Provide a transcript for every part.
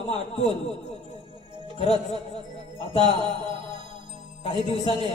कामं खरंच आता काही दिवसाने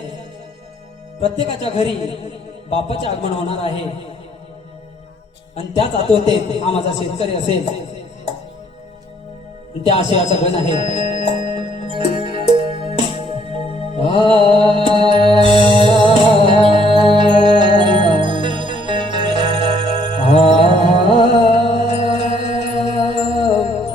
प्रत्येकाच्या घरी बापाचे आगमन होणार आहे. आणि त्याच आतोते हा माझा शेतकरी असेल. त्या आशयाचा गण आहे.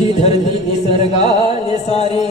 नटली धरती निसर्गाने सारी.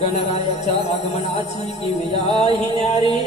गणरायाच्या आगमनाची किमया ही न्यारी.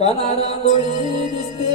काना गोळी दिसते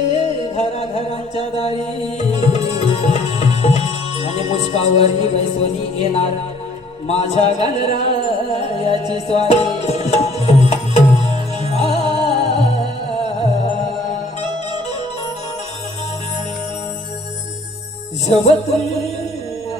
घराघरांच्या दारी. आणि मुस्कावरी बैसोनी येणार माझ्या गणरायाची स्वारी. जब तुम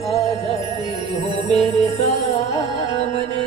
आ जाते हो मेरे सामने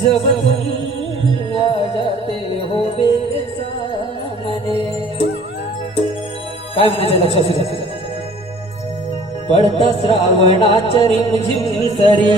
जब तुम आ जाते हो मेरे सामने काय म्हणायचं लक्षात सुद्धा पडता श्रावणाच्या रिमझिम सरी.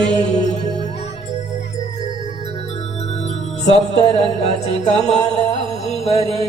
सप्तरंगाची कमाल अंबरी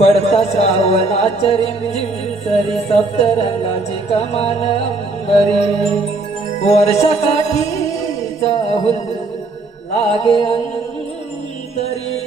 पडता श्रावणाच्या रिमझिम सरी सप्तरंगाची कमान अंबरी वर्षाकाठी चाहूल लागे अंतरी.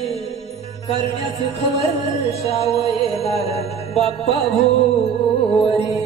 करण्या सुख वर्षाव येणार बाप्पा भूवरी.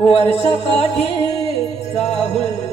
वर्षाकाठी चाहूल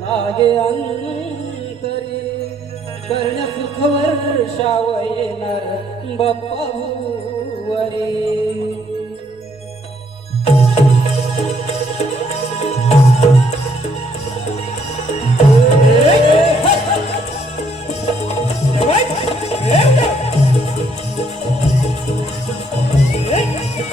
लागे अंतरी. करण्या सुख वर्षाव येणार बाप्पा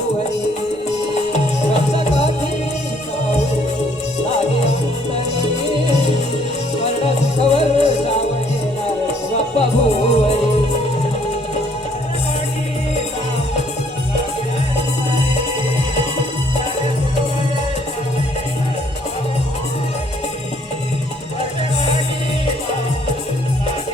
बापा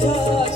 तुझ्या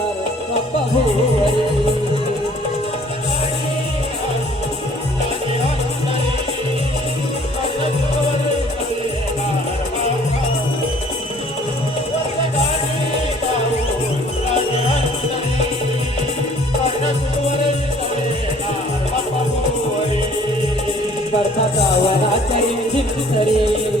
विसरे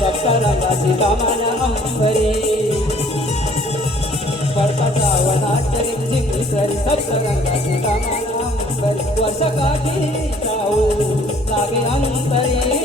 सप्तरंगाची कामना अंबरे पडपटा वनाचे विसरे सप्तरंगाची कामना अंबरे वर्ष काठी जाऊ लागे अंतरे.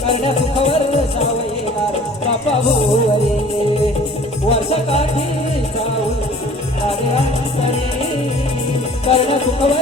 कर्ण सुखवर सावई बापा भोवरे. वर्ष काठी जाऊ लागे अंतरे. कर्ण सुखवर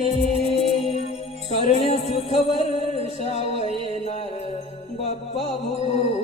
लागले करण्या सुखवर शाव येणार बाप्पा भू